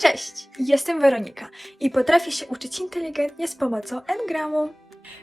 Cześć, jestem Weronika i potrafię się uczyć inteligentnie z pomocą engramu.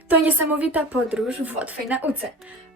To niesamowita podróż w łatwej nauce.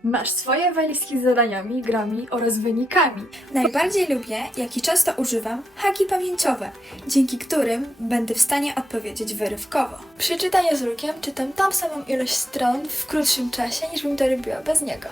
Masz swoje walizki z zadaniami, grami oraz wynikami. Najbardziej lubię, jak i często używam, haki pamięciowe, dzięki którym będę w stanie odpowiedzieć wyrywkowo. Przy czytaniu z rukiem czytam tą samą ilość stron w krótszym czasie, niż bym to robiła bez niego.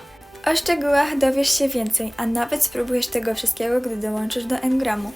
O szczegółach dowiesz się więcej, a nawet spróbujesz tego wszystkiego, gdy dołączysz do engramu.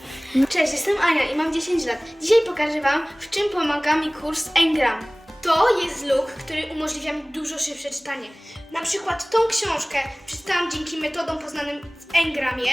Cześć, jestem Ania i mam 10 lat. Dzisiaj pokażę Wam, w czym pomaga mi kurs Engram. To jest luk, który umożliwia mi dużo szybsze czytanie. Na przykład tą książkę przeczytałam dzięki metodom poznanym w Engramie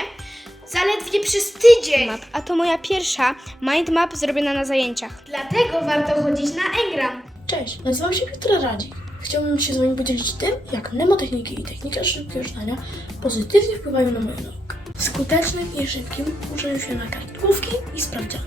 zaledwie przez tydzień. Map, a to moja pierwsza mind map zrobiona na zajęciach. Dlatego warto chodzić na Engram. Cześć, nazywam się Piotr Radzik. Chciałbym się z Wami podzielić tym, jak mnemotechniki i technika szybkiego czytania pozytywnie wpływają na moją naukę. Skutecznym i szybkim uczę się na kartkówki i sprawdziany.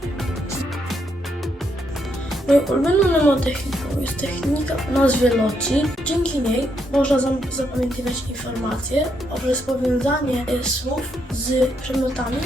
Moją ulubioną mnemotechniką jest technika o nazwie Loci. Dzięki niej można zapamiętywać informacje poprzez powiązanie słów z przedmiotami.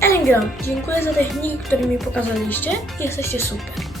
Engram, dziękuję za techniki, które mi pokazaliście. Jesteście super.